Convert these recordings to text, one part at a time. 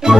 Hi,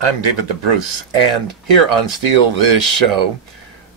I'm David the Bruce, and here on Steal This Show,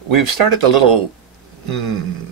we've started a little, mm,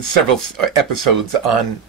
several episodes on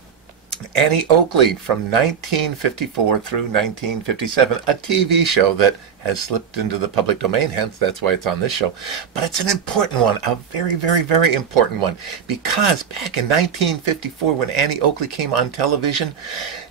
Annie Oakley from 1954 through 1957, a TV show that has slipped into the public domain, hence that's why it's on this show. But it's an important one, a very, very, very important one, because back in 1954 when Annie Oakley came on television,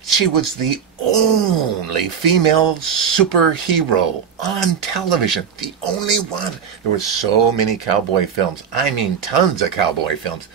she was the only female superhero on television, the only one. There were so many cowboy films, I mean tons of cowboy films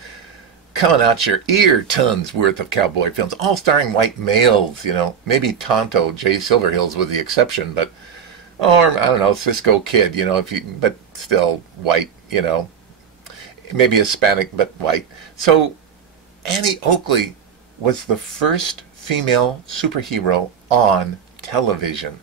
coming out your ear tons worth of cowboy films, all starring white males, you know, maybe Tonto, Jay Silverheels with the exception, but or I don't know, Cisco Kid, you know, if you but still white, you know. Maybe Hispanic but white. So Annie Oakley was the first female superhero on television.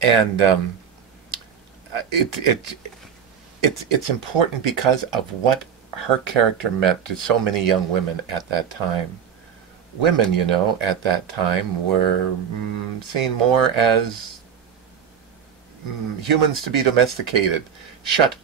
And um, it it it's it's important because of what her character meant to so many young women at that time. Women, you know, at that time were mm, seen more as mm, humans to be domesticated, shut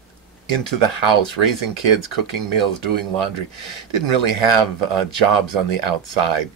into the house, raising kids, cooking meals, doing laundry. Didn't really have uh, jobs on the outside.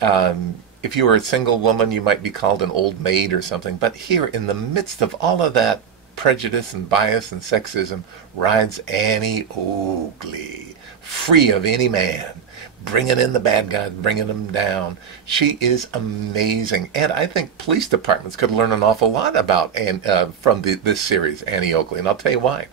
Um, if you were a single woman, you might be called an old maid or something. But here, in the midst of all of that prejudice and bias and sexism, rides Annie Oakley, free of any man, bringing in the bad guys, bringing them down. She is amazing, and I think police departments could learn an awful lot about and uh, from the, this series, Annie Oakley, and I'll tell you why.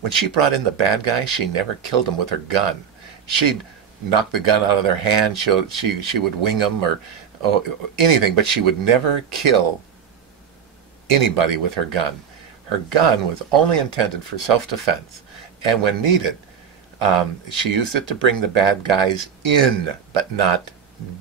When she brought in the bad guy, she never killed him with her gun. She'd knock the gun out of their hand. She'll, she she would wing them or anything, but she would never kill anybody with her gun. Her gun was only intended for self-defense, and when needed, um, she used it to bring the bad guys in, but not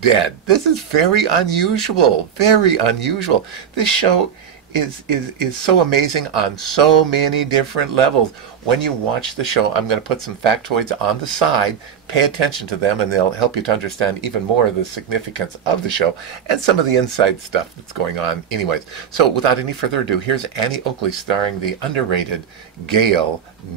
dead. This is very unusual, very unusual. This show is is is so amazing on so many different levels. When you watch the show, I'm going to put some factoids on the side. Pay attention to them, and they'll help you to understand even more of the significance of the show and some of the inside stuff that's going on. Anyways, so without any further ado, here's Annie Oakley starring the underrated Gail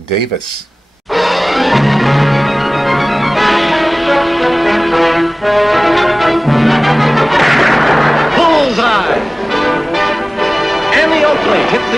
Davis.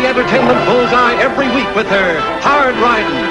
The entertainment bullseye every week with her hard riding.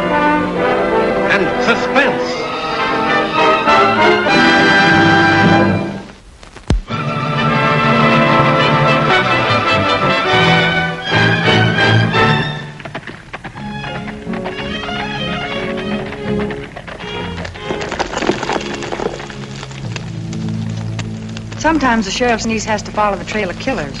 Sometimes the sheriff's niece has to follow the trail of killers.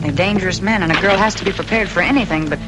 They're dangerous men, and a girl has to be prepared for anything, but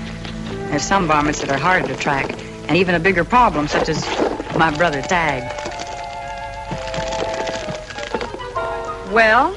there's some varmints that are harder to track, and even a bigger problem, such as my brother Tag. Well,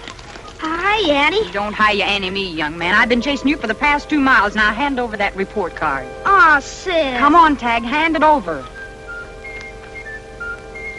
Hi, Annie. don't hire you any me, young man. I've been chasing you for the past two miles. Now hand over that report card. Aw, Sid. Come on, Tag, hand it over.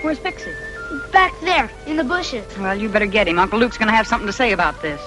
Where's Pixie? Back there, in the bushes. Well, you better get him. Uncle Luke's gonna have something to say about this.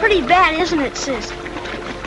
Pretty bad, isn't it, sis?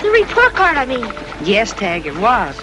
The report card, I mean. Yes, Tag, it was.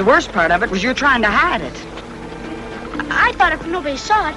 The worst part of it was you're trying to hide it. I thought if nobody saw it,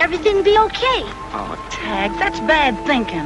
everything'd be okay. Oh, Tag, that's bad thinking.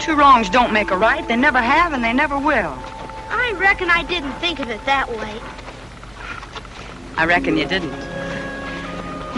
Two wrongs don't make a right. They never have and they never will. I reckon I didn't think of it that way. I reckon you didn't.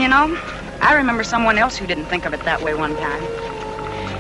You know, I remember someone else who didn't think of it that way one time.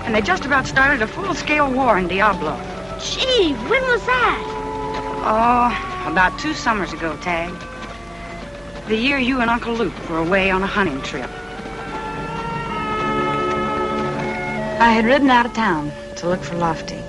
And they just about started a full-scale war in Diablo. Gee, when was that? Oh, about two summers ago, Tag. The year you and Uncle Luke were away on a hunting trip. I had ridden out of town to look for Lofty,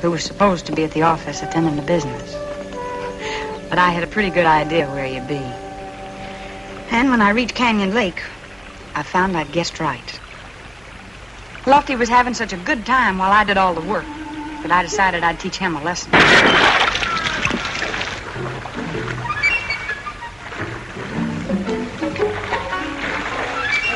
who was supposed to be at the office attending to business. But I had a pretty good idea where you'd be. And when I reached Canyon Lake, I found I'd guessed right. Lofty was having such a good time while I did all the work that I decided I'd teach him a lesson.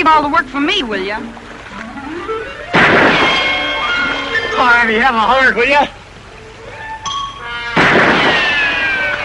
Leave all the work for me, will you? Annie, have a heart, will you?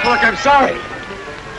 Look, I'm sorry.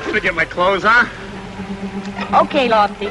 Let me get my clothes huh? Okay, Lofty.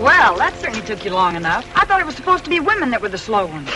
Well, that certainly took you long enough. I thought it was supposed to be women that were the slow ones.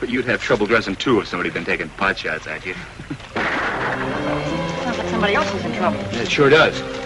But you'd have trouble dressing too if somebody had been taking pot shots at you. Somebody else was in trouble. It sure does.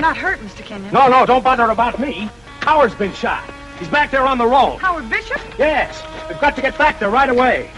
You're not hurt, Mr. Kenyon. No, no, don't bother about me. Howard's been shot. He's back there on the road. Howard Bishop? Yes, we've got to get back there right away.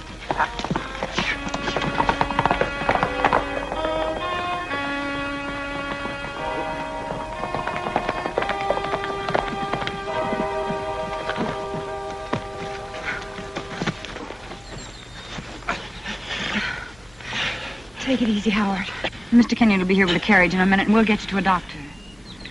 Take it easy, Howard. Mr. Kenyon will be here with a carriage in a minute, and we'll get you to a doctor.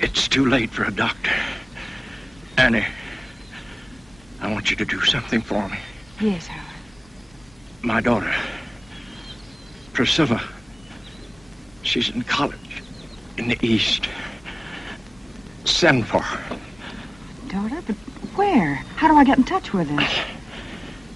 It's too late for a doctor. Annie, I want you to do something for me. Yes, Howard. My daughter, Priscilla, she's in college in the East. Send for her. Daughter? But where? How do I get in touch with her?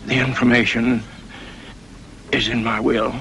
The information is in my will.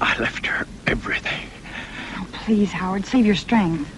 I left her everything. Please, Howard, save your strength.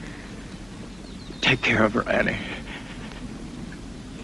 Take care of her, Annie.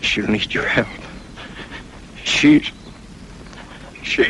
She'll need your help. She's. She.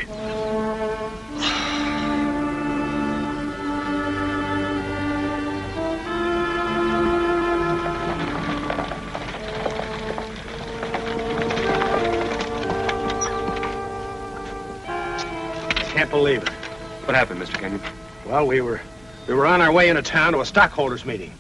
Can't believe it. what happened, Mr. Kenyon? Well, we were we were on our way into town to a stockholders meeting.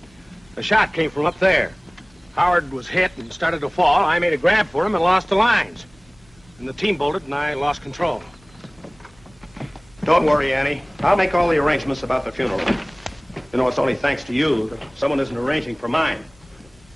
The shot came from up there. Howard was hit and started to fall. I made a grab for him and lost the lines. And the team bolted and I lost control. Don't worry, Annie. I'll make all the arrangements about the funeral. You know, it's only thanks to you that someone isn't arranging for mine.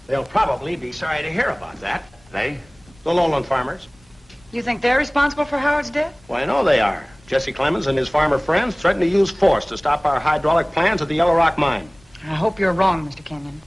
They'll probably be sorry to hear about that. They? The lowland farmers. You think they're responsible for Howard's death? Why, I know they are. Jesse Clemens and his farmer friends threatened to use force to stop our hydraulic plans at the Yellow Rock mine. I hope you're wrong, Mr. Kenyon.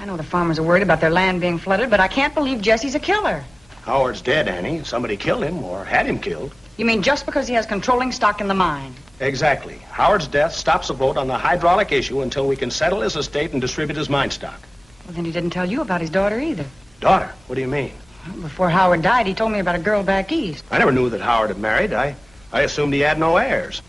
I know the farmers are worried about their land being flooded, but I can't believe Jesse's a killer. Howard's dead, Annie. Somebody killed him or had him killed. You mean just because he has controlling stock in the mine? Exactly. Howard's death stops a vote on the hydraulic issue until we can settle his estate and distribute his mine stock. Well, then he didn't tell you about his daughter either. Daughter, what do you mean? Well, before Howard died, he told me about a girl back east. I never knew that Howard had married. I, I assumed he had no heirs.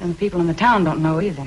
And the people in the town don't know either.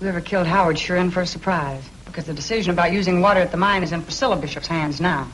Whoever killed Howard sure in for a surprise. Because the decision about using water at the mine is in Priscilla Bishop's hands now.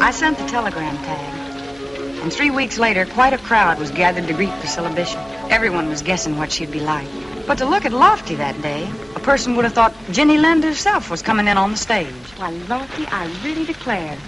I sent the telegram tag. And three weeks later, quite a crowd was gathered to greet Priscilla Bishop. Everyone was guessing what she'd be like. But to look at Lofty that day, a person would have thought Jenny Lind herself was coming in on the stage. Why, Lofty, I really declare.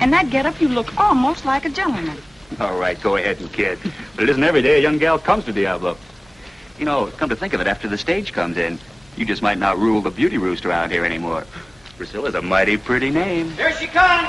In that getup, you look almost like a gentleman. All right, go ahead and kid. But it isn't every day a young gal comes to Diablo. You know, come to think of it, after the stage comes in, You just might not rule the beauty roost around here anymore. Priscilla's a mighty pretty name. Here she comes.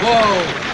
Whoa!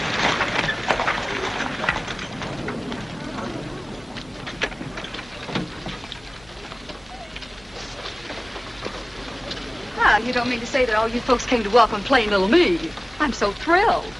Don't mean to say that all you folks came to welcome plain little me. I'm so thrilled.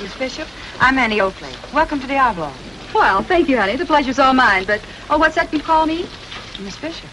Miss Bishop, I'm Annie Oakley. Welcome to the Diablo. Well, thank you, honey. The pleasure's all mine. But, oh, what's that you call me? Miss Bishop.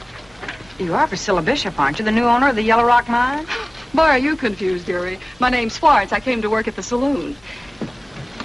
You are Priscilla Bishop, aren't you? The new owner of the Yellow Rock Mine? Boy, are you confused, dearie. My name's Swartz. I came to work at the saloon.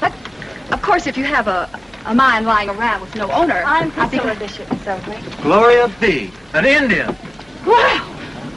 But, of course, if you have a, a mine lying around with no owner... I'm I'd be- Priscilla Bishop, Miss Oakley. Gloria B. An Indian. Wow!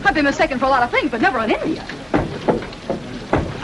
I've been mistaken for a lot of things, but never an Indian.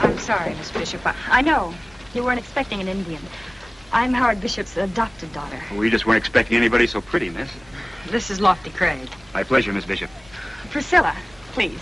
I'm sorry, Miss Bishop. I, I know. You weren't expecting an Indian. I'm Howard Bishop's adopted daughter. We just weren't expecting anybody so pretty, miss. this is Lofty Craig. My pleasure, Miss Bishop. Priscilla, please.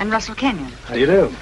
And Russell Kenyon. How do you do?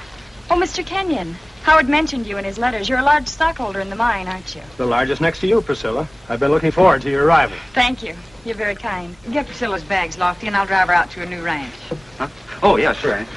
Oh, Mr. Kenyon. Howard mentioned you in his letters. You're a large stockholder in the mine, aren't you? The largest next to you, Priscilla. I've been looking forward to your arrival. Thank you. You're very kind. Get Priscilla's bags, Lofty, and I'll drive her out to her new ranch. Oh, yeah, sure, Annie.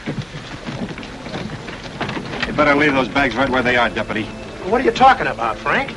You better leave those bags right where they are, Deputy. What are you talking about, Frank?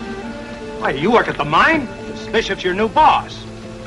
Why, do you work at the mine? This Bishop's your new boss.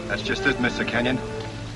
That's just it, Mr. Kenyon.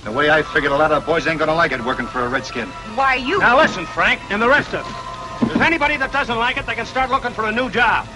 The way I figured, a lot of boys ain't gonna like it working for a redskin. Why, you... Now listen, Frank, and the rest of you. If there's anybody that doesn't like it, they can start looking for a new job.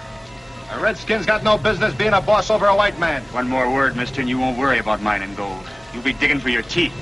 A redskin's got no business being a boss over a white man. One more word, mister, and you won't worry about mining gold. You'll be digging for your teeth.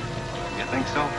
You think so?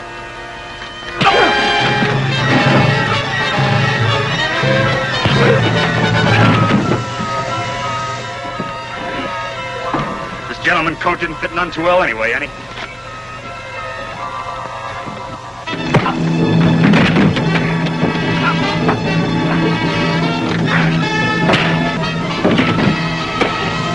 This gentleman coat didn't fit none too well anyway, Annie.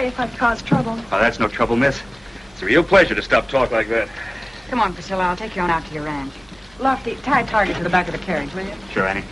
Sorry if I've caused trouble. Oh, that's no trouble, miss. It's a real pleasure to stop talk like that. Come on, Priscilla. I'll take you on out to your ranch. Lofty, tie a target to the back of the carriage, will you? Sure, Annie.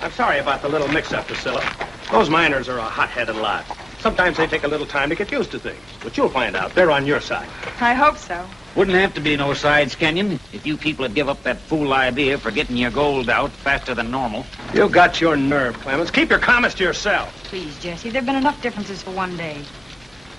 I'm sorry about the little mix-up, Priscilla. Those miners are a hot-headed lot. Sometimes they take a little time to get used to things. But you'll find out. They're on your side. I hope so. Wouldn't have to be no sides, Kenyon, if you people would give up that fool idea for getting your gold out faster than normal. You got your nerve, Clemens. Keep your comments to yourself. Please, Jesse. There have been enough differences for one day.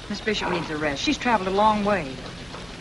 Miss Bishop needs a rest. She's traveled a long way.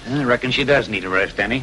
Eh, I reckon she does need a rest, Annie.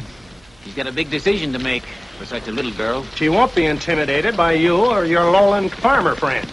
She's got a big decision to make for such a little girl. She won't be intimidated by you or your lowland farmer friends.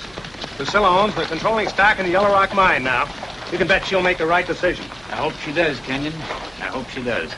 Priscilla owns the controlling stock in the Yellow Rock mine now. You can bet she'll make the right decision. I hope she does, Kenyon. I hope she does.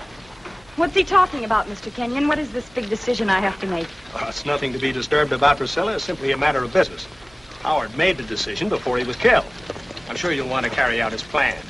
What's he talking about, Mr. Kenyon? What is this big decision I have to make? Uh, it's nothing to be disturbed about, Priscilla. It's simply a matter of business. Howard made the decision before he was killed. I'm sure you'll want to carry out his plans.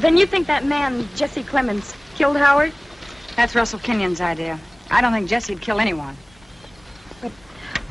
Then you think that man, Jesse Clemens, killed Howard? That's Russell Kenyon's idea. I don't think Jesse'd kill anyone. But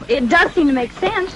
it does seem to make sense.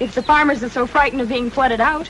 If the farmers are so frightened of being flooded out.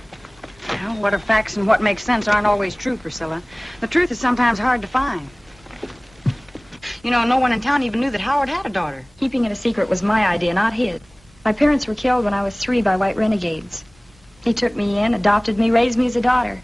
Well, what are facts and what makes sense aren't always true, Priscilla. The truth is sometimes hard to find. You know, no one in town even knew that Howard had a daughter. Keeping it a secret was my idea, not his. My parents were killed when I was three by white renegades. He took me in, adopted me, raised me as a daughter.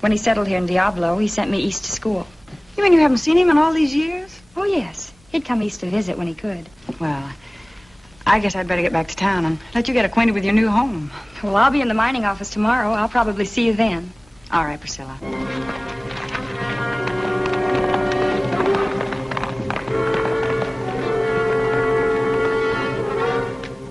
When he settled here in Diablo, he sent me east to school. You mean you haven't seen him in all these years? Oh, yes. He'd come east to visit when he could. Well, I guess I'd better get back to town and let you get acquainted with your new home. Well, I'll be in the mining office tomorrow. I'll probably see you then. All right, Priscilla.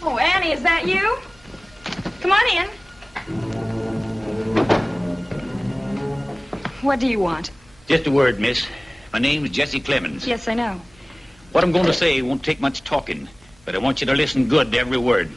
Oh, Annie, is that you? Come on in. What do you want? Just a word, miss. My name's Jesse Clemens. Yes, I know. What I'm going to say won't take much talking, but I want you to listen good to every word.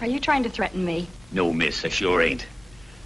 Are you trying to threaten me? No, miss, I sure ain't.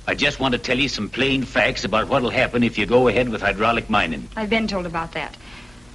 I just want to tell you some plain facts about what'll happen if you go ahead with hydraulic mining. I've been told about that.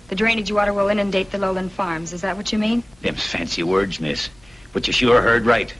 The drainage water will inundate the lowland farms. Is that what you mean? Them's fancy words, miss. But you sure heard right.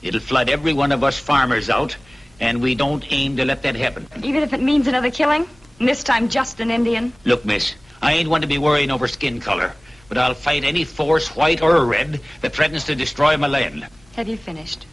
It'll flood every one of us farmers out, and we don't aim to let that happen. Even if it means another killing? And this time just an Indian? Look, miss, I ain't one to be worrying over skin color, but I'll fight any force, white or red, that threatens to destroy my land. Have you finished?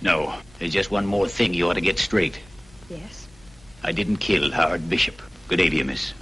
No, there's just one more thing you ought to get straight. Yes. I didn't kill Howard Bishop. Good day to you, miss.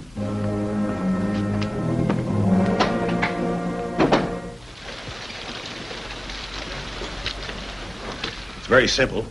It's very simple.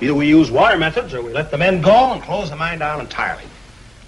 Either we use water methods or we let the men go and close the mine down entirely.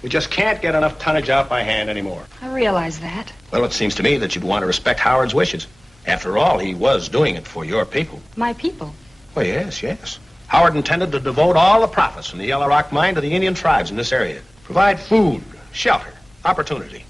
We just can't get enough tonnage out by hand anymore. I realize that. Well, it seems to me that you'd want to respect Howard's wishes. After all, he was doing it for your people. My people. Well, yes, yes. Howard intended to devote all the profits from the Yellow Rock mine to the Indian tribes in this area. Provide food, shelter, opportunity.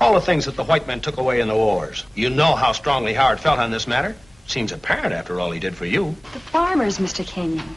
All the things that the white men took away in the wars. You know how strongly Howard felt on this matter. Seems apparent after all he did for you. The farmers, Mr. Kenyon.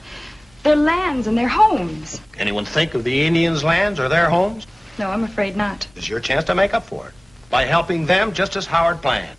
Their lands and their homes. Anyone think of the Indians' lands or their homes? No, I'm afraid not. It's your chance to make up for it. By helping them just as Howard planned.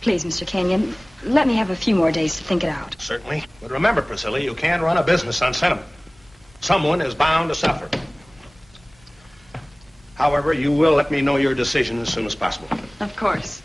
Please, Mr. Kenyon, let me have a few more days to think it out. Certainly. But remember, Priscilla, you can't run a business on sentiment. Someone is bound to suffer. However, you will let me know your decision as soon as possible. Of course.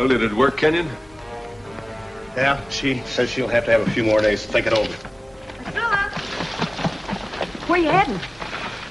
Well, did it work, Kenyon? Yeah, she says she'll have to have a few more days to think it over. Priscilla! Where you heading?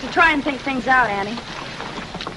To try and think things out, Annie.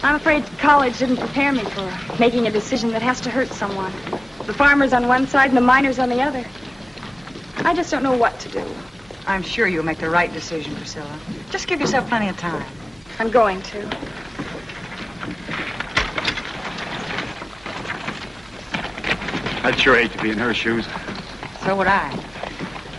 I'm afraid college didn't prepare me for making a decision that has to hurt someone. The farmers on one side and the miners on the other. I just don't know what to do. I'm sure you'll make the right decision, Priscilla. Just give yourself plenty of time. I'm going to. I'd sure hate to be in her shoes. So would I.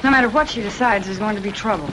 No matter what she decides, there's going to be trouble.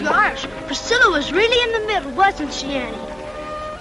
Gosh, Priscilla was really in the middle, wasn't she, Annie?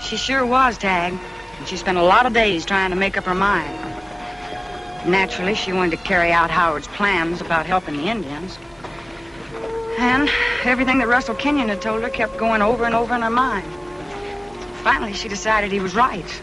She sure was, Tag. And she spent a lot of days trying to make up her mind. Naturally, she wanted to carry out Howard's plans about helping the Indians. And everything that Russell Kenyon had told her kept going over and over in her mind. Finally, she decided he was right.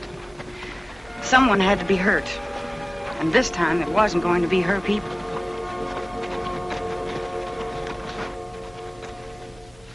Someone had to be hurt. And this time, it wasn't going to be her people.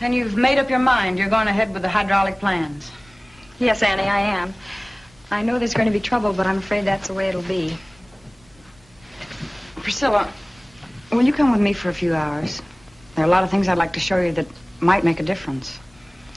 Then you've made up your mind. You're going ahead with the hydraulic plans. Yes, Annie, I am. I know there's going to be trouble, but I'm afraid that's the way it'll be. Priscilla, will you come with me for a few hours? There are a lot of things I'd like to show you that might make a difference.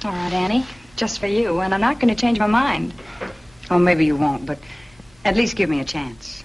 All right, Annie. Just for you, and I'm not going to change my mind. Oh, maybe you won't, but at least give me a chance.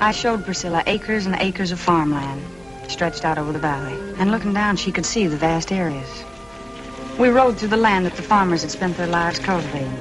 I showed Priscilla acres and acres of farmland stretched out over the valley. And looking down, she could see the vast areas. We rode through the land that the farmers had spent their lives cultivating.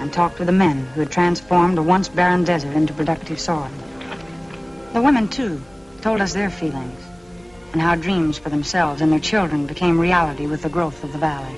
And talked with the men who had transformed a once barren desert into productive soil. The women, too, told us their feelings and how dreams for themselves and their children became reality with the growth of the valley.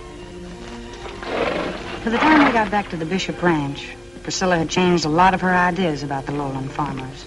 By the time we got back to the Bishop Ranch, Priscilla had changed a lot of her ideas about the lowland farmers.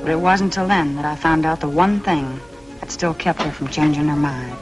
But it wasn't till then that I found out the one thing that still kept her from changing her mind.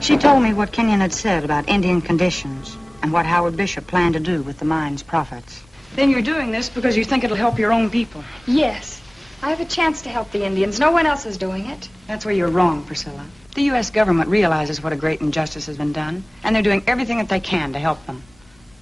She told me what Kenyon had said about Indian conditions and what Howard Bishop planned to do with the mine's profits. Then you're doing this because you think it'll help your own people. Yes. I have a chance to help the Indians. No one else is doing it. That's where you're wrong, Priscilla. The U.S. government realizes what a great injustice has been done, and they're doing everything that they can to help them.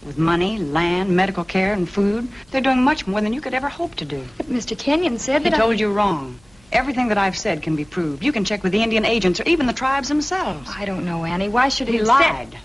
With money, land, medical care, and food, they're doing much more than you could ever hope to do. But Mr. Kenyon said He that I- told you wrong. Everything that I've said can be proved. You can check with the Indian agents or even the tribes themselves. I don't know, Annie. Why should he, He lied. said-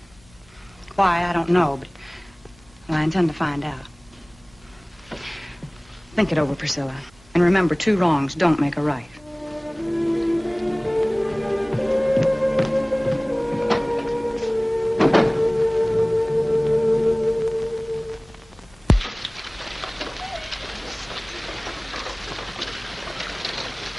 Why, I don't know, but well, I intend to find out. Think it over, Priscilla. And remember, two wrongs don't make a right.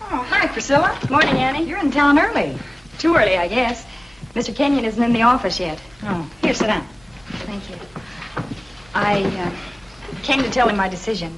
Oh, Priscilla. Morning, Annie. You're in town early. Too early, I guess. Mr. Kenyon isn't in the office yet. Oh, here, sit down. Thank you. I uh, came to tell him my decision.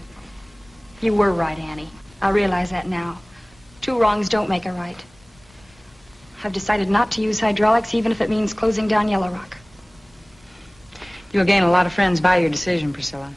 You were right, Annie. I realize that now. Two wrongs don't make a right. I've decided not to use hydraulics, even if it means closing down Yellow Rock. You'll gain a lot of friends by your decision, Priscilla.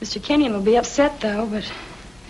Mr. Kenyon will be upset, though, but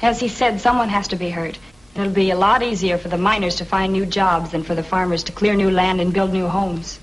as he said, someone has to be hurt. It'll be a lot easier for the miners to find new jobs than for the farmers to clear new land and build new homes.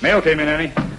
Mail came in, Annie.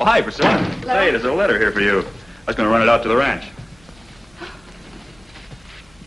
Oh, hi, Priscilla. Hey, there's a letter here for you. I was going to run it out to the ranch.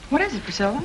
What is it, Priscilla?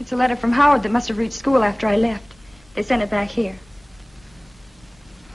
It's a letter from Howard that must have reached school after I left. They sent it back here.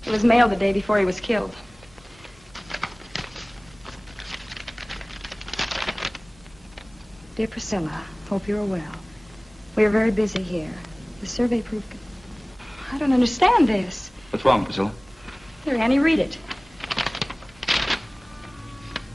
It was mailed the day before he was killed. Dear Priscilla, hope you're well. We are very busy here. The survey proved... I don't understand this. What's wrong, Priscilla? Here, Annie, read it.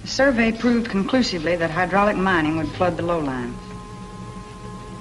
The survey proved conclusively that hydraulic mining would flood the lowlands.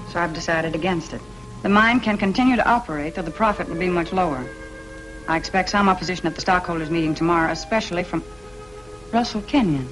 So I've decided against it. The mine can continue to operate, though the profit will be much lower. I expect some opposition at the stockholders' meeting tomorrow, especially from Russell Kenyon,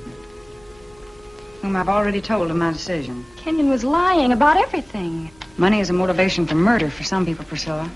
whom I've already told of my decision. Kenyon was lying about everything. Money is a motivation for murder for some people, Priscilla.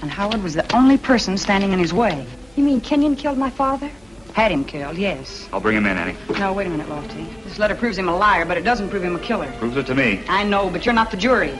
And Howard was the only person standing in his way. You mean Kenyon killed my father? Had him killed, yes. I'll bring him in, Annie. No, wait a minute, Lofty. This letter proves him a liar, but it doesn't prove him a killer. Proves it to me. I know, but you're not the jury.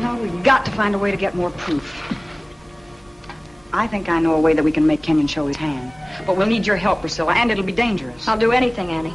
No, we've got to find a way to get more proof. I think I know a way that we can make Kenyon show his hand. But we'll need your help, Priscilla, and it'll be dangerous. I'll do anything, Annie.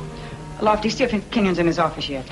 Lofty, see if Kenyon's in his office yet.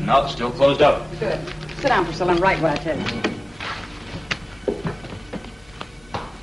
No, it's still closed up. Good. Sit down, Priscilla, and write what I tell you.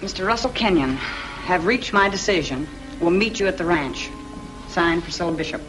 Mr. Russell Kenyon, have reached my decision. Will meet you at the ranch. Signed, Priscilla Bishop.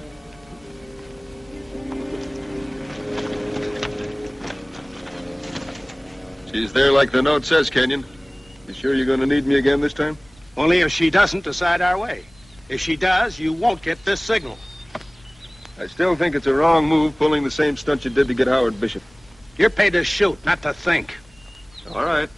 She's there like the note says, Kenyon. You sure you're going to need me again this time? Only if she doesn't decide our way. If she does, you won't get this signal. I still think it's a wrong move pulling the same stunt you did to get Howard Bishop. You're paid to shoot, not to think. All right.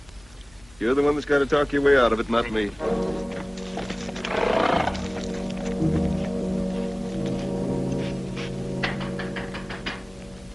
You're the one that's got to talk your way out of it, not me.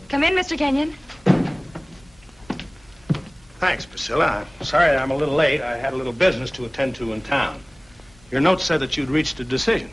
Come in, Mr. Kenyon. Thanks, Priscilla. I'm sorry I'm a little late. I had a little business to attend to in town. Your note said that you'd reached a decision.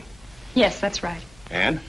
Yes, that's right. And?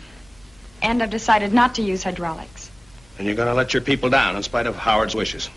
And I've decided not to use hydraulics. And you're going to let your people down in spite of Howard's wishes.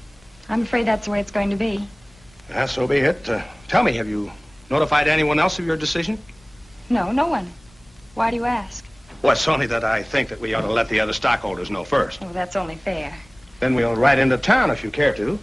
I'm afraid that's the way it's going to be. Yeah, so be it. Uh, tell me, have you notified anyone else of your decision? No, no one. Why do you ask? Well, it's only that I think that we ought to let the other stockholders know first. Oh, that's only fair. Then we'll ride into town if you care to.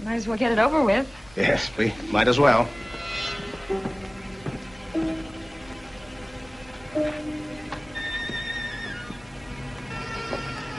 Might as well get it over with. Yes, we might as well.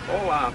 Oh, uh,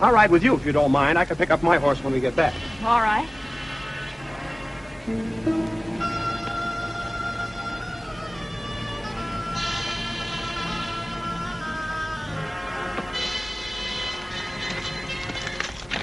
I'll ride with you if you don't mind. I can pick up my horse when we get back. All right.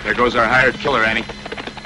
There goes our hired killer, Annie.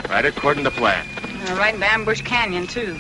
Right according to plan. Uh, right in Ambush Canyon, too.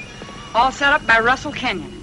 All set up by Russell Kenyon.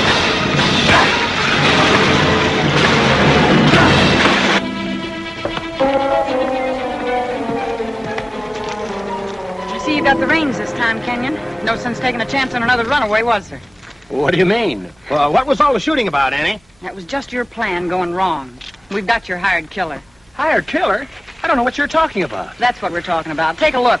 No sense taking a chance on another runaway, was there? What do you mean? Well, what was all the shooting about, Annie? That was just your plan going wrong. We've got your hired killer. Hired killer? I don't know what you're talking about. That's what we're talking about. Take a look.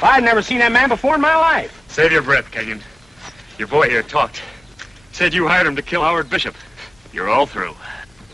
I've never seen that man before in my life. Save your breath, Kenyon. Your boy here talked. Said you hired him to kill Howard Bishop. You're all through.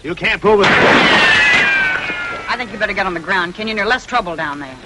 You can't prove it. I think you better get on the ground, Kenyon. You're less trouble down there.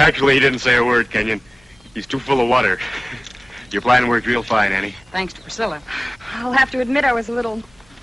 Actually, he didn't say a word, Kenyon. He's too full of water. Your plan worked real fine, Annie. Thanks to Priscilla. I'll have to admit I was a little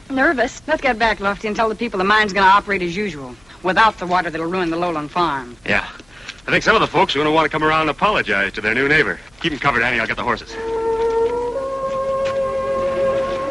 nervous. Let's get back, Lofty, and tell the people the mine's going to operate as usual, without the water that'll ruin the lowland farm. Yeah. I think some of the folks are going to want to come around and apologize to their new neighbor. Keep him covered, Annie. I'll get the horses.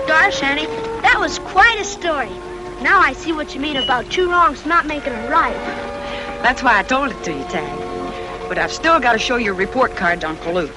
Gosh, Annie, that was quite a story. Now I see what you mean about two wrongs not making a right. That's why I told it to you, Tag. But I've still got to show your report card to Uncle Luke.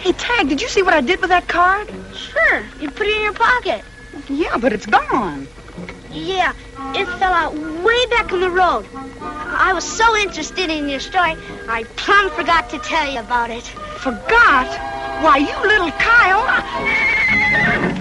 Hey, Tag, did you see what I did with that card? Sure, you put it in your pocket. Yeah, but it's gone. Yeah, it fell out way back in the road. I was so interested in your story, I plumb forgot to tell you about it. Forgot? Why, you little Kyle.